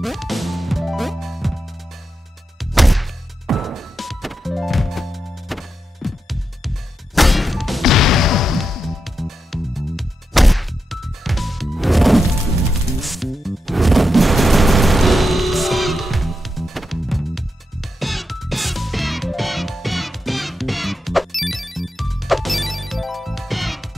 Bye.